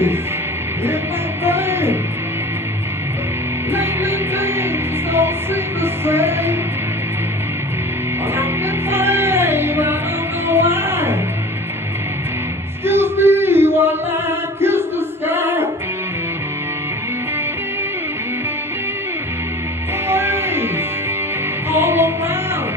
Memories in my brain. Lately things don't seem the same. I'm I don't know why. Excuse me while I kiss the sky. All around.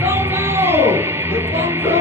Don't know if I'm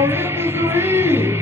or in misery?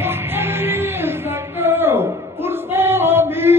Whatever it is, that girl put a smile on me.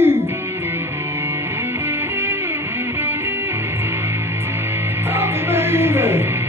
Tell me, baby.